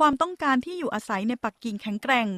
ความต้องการที่อยู่อาศัยในปักกิ่งแข็งแกร่ง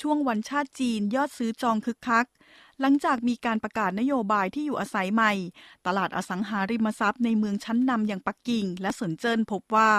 ช่วงวันชาติจีนยอดซื้อจองคึกคัก หลังจากมีการประกาศนโยบายที่อยู่อาศัยใหม่ ตลาดอสังหาริมทรัพย์ในเมืองชั้นนำอย่างปักกิ่ง และเซินเจิ้นพบว่า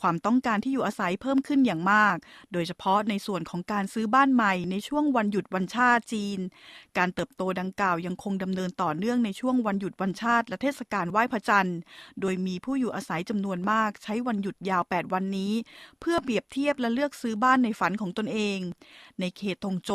ความต้องการที่อยู่อาศัยเพิ่มขึ้นอย่างมาก โดยเฉพาะในส่วนของการซื้อบ้านใหม่ในช่วงวันหยุดวันชาติจีน การเติบโตดังกล่าวยังคงดำเนินต่อเนื่องในช่วงวันหยุดวันชาติ และเทศกาลไหว้พระจันทร์ โดยมีผู้อยู่อาศัยจำนวนมากใช้วันหยุดยาว 8 วันนี้ เพื่อเปรียบเทียบและเลือกซื้อบ้านในฝันของตนเอง ในเขตทงโจ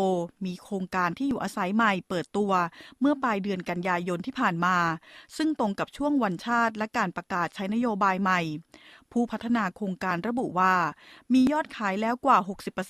มีโครงการที่อยู่อาศัยใหม่เปิดตัว เมื่อปลายเดือนกันยายนที่ผ่านมา ซึ่งตรงกับช่วงวันชาติและการประกาศใช้นโยบายใหม่ ผู้พัฒนาโครงการระบุว่า มียอดขายแล้วกว่า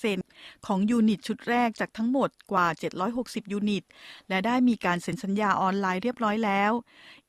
60%ของยูนิตชุดแรกจากทั้งหมดกว่า 760 ยูนิต และได้มีการเซ็นสัญญาออนไลน์เรียบร้อยแล้ว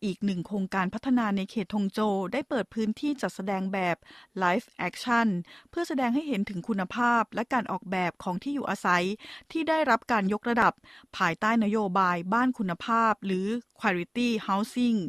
อีกหนึ่งโครงการพัฒนาในเขตทงโจได้เปิดพื้นที่จัดแสดงแบบ Live Action เพื่อแสดงให้เห็นถึงคุณภาพและการออกแบบของที่อยู่อาศัย ที่ได้รับการยกระดับ ภายใต้นโยบายบ้านคุณภาพ หรือ Quality Housing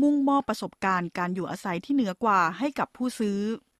มุ่งมอบประสบการณ์การอยู่อาศัยที่เหนือกว่าให้กับผู้ซื้อえ?